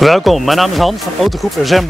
Welkom, mijn naam is Hans van Autogroep Zen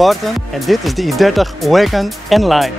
en dit is de i30 Wagon N-Line.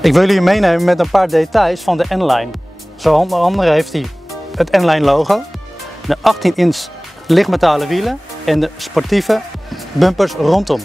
Ik wil jullie meenemen met een paar details van de N-Line. Zo onder andere heeft hij het N-Line logo, de 18 inch lichtmetalen wielen en de sportieve bumpers rondom.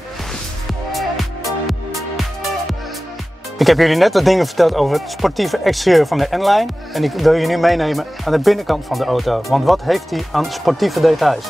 Ik heb jullie net wat dingen verteld over het sportieve exterieur van de N-Line en ik wil je nu meenemen aan de binnenkant van de auto. Want wat heeft hij aan sportieve details?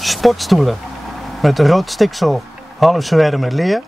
Sportstoelen met rood stiksel, half met leer.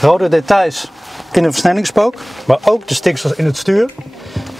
Rode details in een versnellingspook, maar ook de stiksels in het stuur.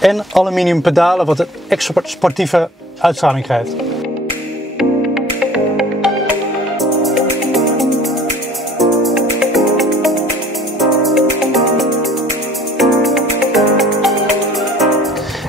En aluminium pedalen wat een extra sportieve uitstraling geeft.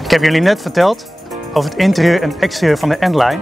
Ik heb jullie net verteld over het interieur en exterieur van de N-Line.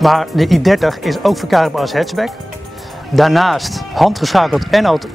Maar de i30 is ook verkrijgbaar als hatchback. Daarnaast handgeschakeld en auto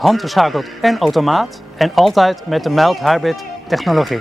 handgeschakeld en automaat en altijd met de mild hybrid technologie.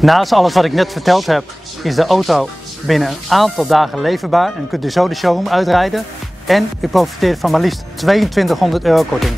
Naast alles wat ik net verteld heb, is de auto binnen een aantal dagen leverbaar en kunt u zo de showroom uitrijden en u profiteert van maar liefst 2200 euro korting.